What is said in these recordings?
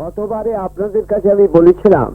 গতবারে আপনাদের কাছে আমি বলেছিলাম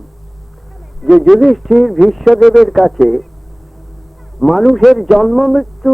যে যুধিষ্ঠির ভীষ্মদেবের কাছে মানুষের জন্ম, মৃত্যু,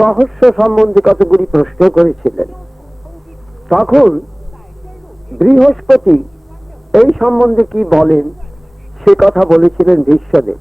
রহস্য সম্বন্ধে কতগুলি প্রশ্ন করেছিলেন। তখন বৃহস্পতি এই সম্বন্ধে কি বলেন সে কথা বলেছিলেন ভীষ্মদেব।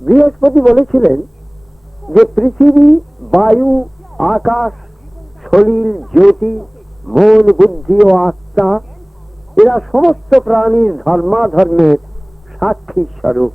বৃহস্পতি বলেছিলেন যে পৃথিবী, বায়ু, আকাশ সলিল জ্যোতি, মন, বুদ্ধি ও আত্মা এরা সমস্ত প্রাণীর ধর্মাধর্মের সাক্ষী স্বরূপ।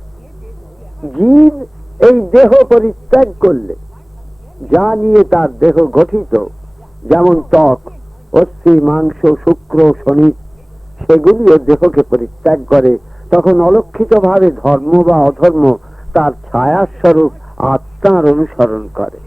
জীব এই দেহ পরিত্যাগ করলে, যা নিয়ে তার দেহ গঠিত, যেমন ত্বক, অস্থি, মাংস, শুক্র, শনি, সেগুলিও দেহকে পরিত্যাগ করে, তখন অলক্ষিত ভাবে ধর্ম বা অধর্ম তার ছায়া স্বরূপ আত্মার অনুসরণ করে।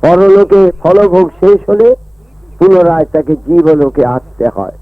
পরলোকে ফলভোগ শেষ হলে পুনরায় তাকে জীবলোকে আসতে হয়।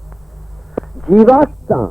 জীবাত্মা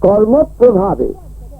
কর্মপ্রভাবে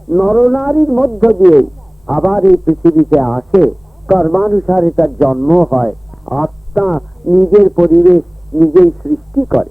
নরনারীর মধ্য দিয়ে আবার এই পৃথিবীতে আসে। কর্মানুসারে তার জন্ম হয়। আত্মা নিজের পরিবেশ নিজেই সৃষ্টি করে।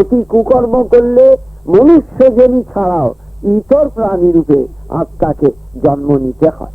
অতি কুকর্ম করলে মনুষ্য জমি ছাড়াও ইতর প্রাণী রূপে আত্মাকে জন্ম নিতে হয়।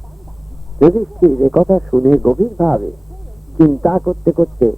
যুধিষ্ঠির কথা শুনে গভীর ভাবে চিন্তা করতে করতে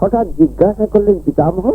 হঠাৎ জিজ্ঞাসা করলেন, পিতামহ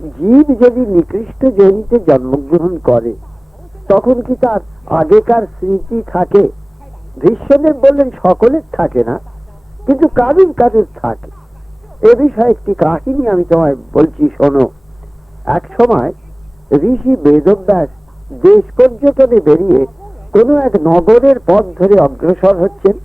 জীব যদি নিকৃষ্ট জনিতে জন্মগ্রহণ করে, তখন কি তার আগেকার স্মৃতি থাকে? ভীষ্মদেব বললেন, সকলের থাকে না, কিন্তু কারুর কারুর থাকে? এ বিষয়ে একটি কাহিনী আমি তোমায় বলছি, শোনো। এক সময় ঋষি বেদব্যাস দেশ পর্যটনে বেরিয়ে কোনো এক নগরের পথ ধরে অগ্রসর হচ্ছেন।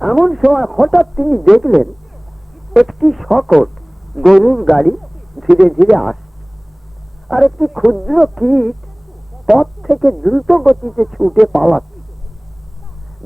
এমন সময় হঠাৎ তিনি দেখলেন, একটি শকট গরুর গাড়ি ধীরে ধীরে আসছে আর একটি ক্ষুদ্র কীট পথ থেকে দ্রুত গতিতে ছুটে পালাচ্ছে।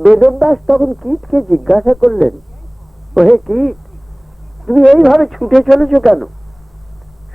বেদব্যাস তখন কীটকে জিজ্ঞাসা করলেন, ওহে কীট, তুমি এইভাবে ছুটে চলেছো কেন?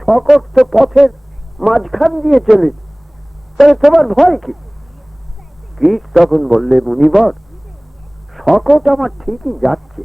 শকট তো পথের মাঝখান দিয়ে চলেছে তাহলে তোমার ভয় কি? কীট তখন বললে, মুনিবর শকট আমার ঠিকই যাচ্ছে,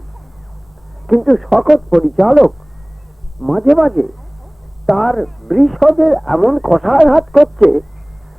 কিন্তু শকট পরিচালক মাঝে মাঝে তার বৃষদের এমন কষাঘাত করছে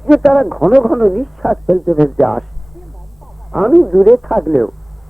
যে তারা ঘন ঘন নিঃশ্বাস ফেলতে ফেলতে আসে। আমি দূরে থাকলেও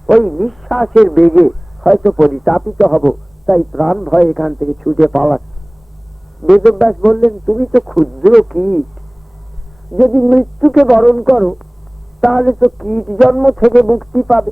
ওই নিঃশ্বাসের বেগে হয়তো পরিতাপিত হব, তাই প্রাণ ভয় এখান থেকে ছুটে পালাচ্ছে। বেদব্যাস বললেন, তুমি তো ক্ষুদ্র কীট। যদি মৃত্যুকে বরণ করো, তাহলে তো কীট জন্ম থেকে মুক্তি পাবে।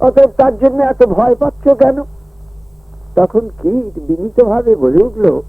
অতএব তার জন্য এত ভয় পাচ্ছ কেন? তখন কীট বিনীত ভাবে বলে উঠল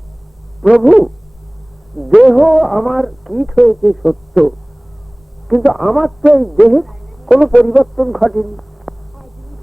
প্রভু, দেহ আমার কীট হয়েছে সত্য, কিন্তু আমার তো এই দেহে কোনো পরিবর্তন ঘটেনি।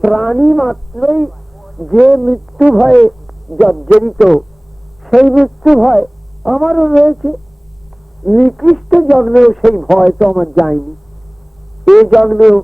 প্রাণী মাত্রই যে মৃত্যু ভয়ে জর্জরিত, সেই মৃত্যু ভয় আমারও রয়েছে। নিকৃষ্ট জন্মেও সেই ভয় তো আমার যায়নি। এ জন্মেও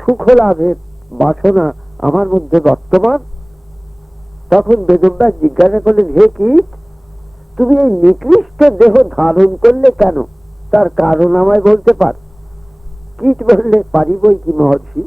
সুখ লাভের বাসনা আমার মধ্যে বর্তমান। তখন বেদব্যাস জিজ্ঞাসা করলেন, হে কীট তুমি এই নিকৃষ্ট দেহ ধারণ করলে কেন? তার কারণ আমায় বলতে পার। কীট বললে পারিবই কি মহর্ষি?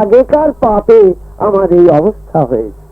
আগেকার পাপে আমার এই অবস্থা হয়েছে।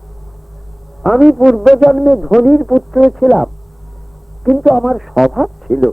আমি পূর্বজন্মে ধনির পুত্র ছিলাম, কিন্তু আমার স্বভাব ছিল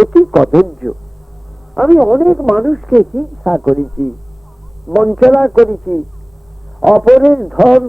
অতি কদর্য আমি অনেক মানুষকে হিংসা করেছি, বঞ্চনা করেছি, অপরের ধন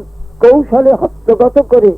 কৌশলে হস্তগত করে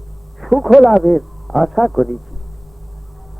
সুখ লাভের আশা করেছি।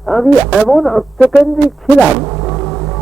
আমি এমন আত্মকেন্দ্রিক ছিলাম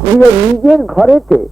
যে নিজের ঘরেতে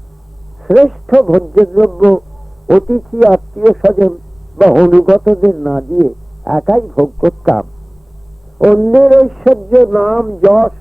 শ্রেষ্ঠ ভোজ্যদ্রব্য, অতিথি, আত্মীয় স্বজন বা অনুগতদের না দিয়ে একাই ভোগ করতাম। অন্যের ঐশ্বর্য নাম, যশ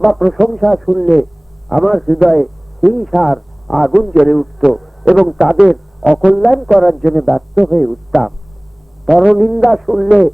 বা প্রশংসা শুনলে আমার হৃদয়ে হিংসার আগুন জ্বলে উঠত এবং তাদের অকল্যাণ করার জন্য ব্যস্ত হয়ে উঠতাম। পরনিন্দা শুনলে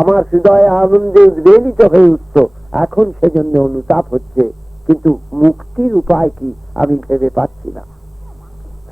আমার হৃদয়ে আনন্দে উদ্বেলিত হয়ে উঠত। এখন সেজন্য অনুতাপ হচ্ছে, কিন্তু মুক্তির উপায় কি আমি ভেবে পাচ্ছি না।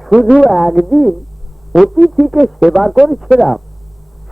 শুধু একদিন অতিথিকে সেবা করেছিলাম,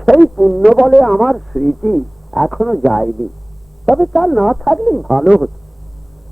সেই পুণ্য বলে আমার স্মৃতি এখনও যায়নি। তবে তা না থাকলেই ভালো হতো,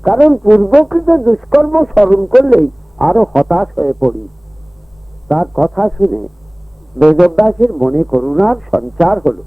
কারণ পূর্বকৃত দুষ্কর্ম স্মরণ করলেই আরও হতাশ হয়ে পড়ি। তার কথা শুনে বেদব্যাসের মনে করুণার সঞ্চার হলো।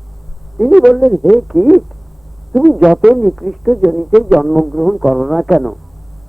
তিনি বললেন, হে কীট তুমি যত নিকৃষ্ট জনিতে জন্মগ্রহণ করো না কেন,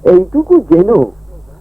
এইটুকু জেনো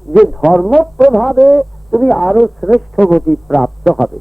যে ধর্ম প্রভাবে তুমি আরও শ্রেষ্ঠ গতি প্রাপ্ত হবে।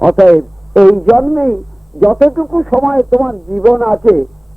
অতএব এই জন্মেই যতটুকু সময় তোমার জীবন আছে,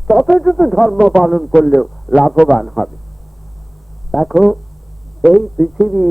ততটুকু ধর্ম পালন করলেও লাভবান হবে। দেখো, এই পৃথিবী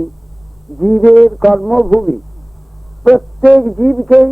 জীবের কর্মভূমি। প্রত্যেক জীবকেই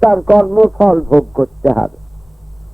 তার কর্মফল ভোগ করতে হবে।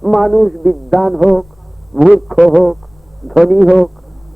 মানুষ বিদ্বান হোক, মূর্খ হোক, ধনী হোক,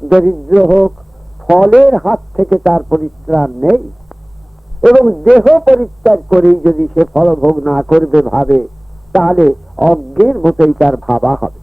দরিদ্র হোক, ফলের হাত থেকে তার পরিত্রাণ নেই। এবং দেহ পরিত্যাগ করেই যদি সে ফলভোগ না করবে ভাবে, তাহলে অজ্ঞের মতোই তার ভাবা হবে।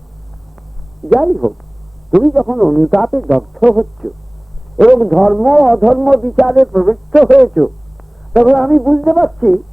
যাই হোক, তুমি যখন অনুতাপে দগ্ধ হচ্ছ এবং ধর্ম অধর্ম বিচারে প্রবৃত্ত হয়েছ, তখন আমি বুঝতে পারছি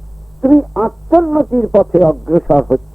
তুমি আত্মোন্নতির পথে অগ্রসর হচ্ছ।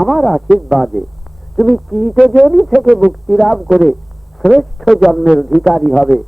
আমার আশীর্বাদে। তুমি কীটজনি থেকে মুক্তি লাভ করে শ্রেষ্ঠ জন্মের অধিকারী হবে।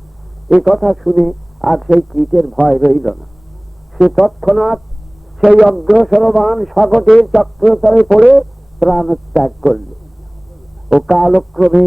এ কথা শুনে আর সেই কীটের ভয় রইল না। সে তৎক্ষণাৎ সেই অগ্রসরবান শকটের চক্রতলে পড়ে প্রাণত্যাগ করল। ও কালক্রমে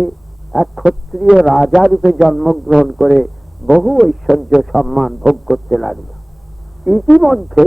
এক ক্ষত্রিয় রাজা রূপে জন্মগ্রহণ করে বহু ঐশ্বর্য সম্মান ভোগ করতে লাগল। ইতিমধ্যে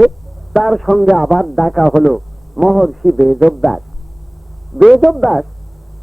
তার সঙ্গে আবার দেখা হলো মহর্ষি বেদব্যাস। বেদব্যাস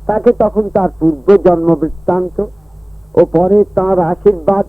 তাকে তখন তার পূর্ব জন্ম বৃত্তান্ত ও পরে তার আশীর্বাদ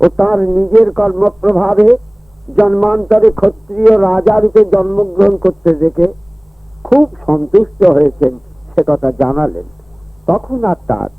ও তার নিজের কর্মপ্রভাবে জন্মান্তরে ক্ষত্রিয় রাজা রূপে জন্মগ্রহণ করতে দেখে খুব সন্তুষ্ট হয়েছেন, সে কথা জানালেন। তখন আর তার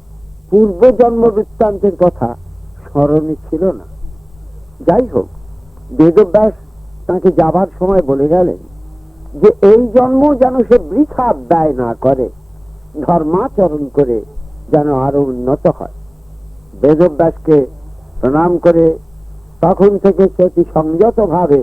পূর্ব জন্ম বৃত্তান্তের কথা স্মরণে ছিল না। যাই হোক বেদব্যাস তাকে যাবার সময় বলে গেলেন যে এই জন্ম যেন সে বৃথা ব্যয় না করে, ধর্মাচরণ করে যেন আরও উন্নত হয়। বেদব্যাসকে প্রণাম করে তখন থেকে সেটি সংযত ভাবে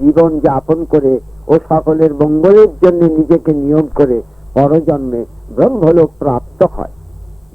জীবন যাপন করে ও সকলের মঙ্গলের জন্য নিজেকে নিয়োগ করে পরজন্মে ব্রহ্মলোক প্রাপ্ত হয়।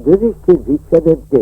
যুধিষ্ঠির ভীষ্মদেবকে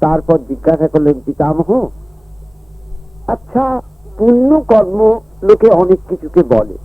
তারপর জিজ্ঞাসা করলেন, পিতামহ আচ্ছা পুণ্য কর্ম লোকে অনেক কিছুকে বলে।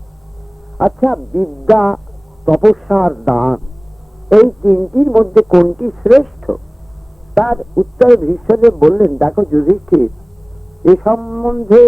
আচ্ছা বিদ্যা, তপস্যা আর দান, এই তিনটির মধ্যে কোনটি শ্রেষ্ঠ? তার উত্তরে ভীষ্মদেব বললেন, দেখো যুধিষ্ঠির, এ সম্বন্ধে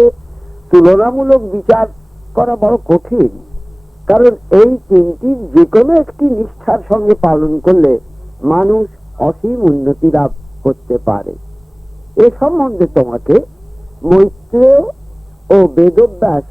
তুলনামূলক বিচার করা বড় কঠিন, কারণ এই তিনটির যে কোনো একটি নিষ্ঠার সঙ্গে পালন করলে মানুষ অসীম উন্নতি লাভ করতে পারে। এ সম্বন্ধে তোমাকে মৈত্র ও বেদব্যাস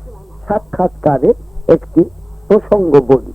সাক্ষাৎকারের একটি প্রসঙ্গ বলি,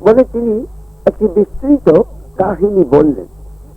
বলে তিনি একটি বিস্তৃত কাহিনী বললেন।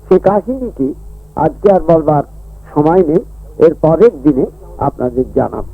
সে কাহিনীটি আজকে আর বলবার সময় নেই, এর পরের দিনে আপনাদের জানাব।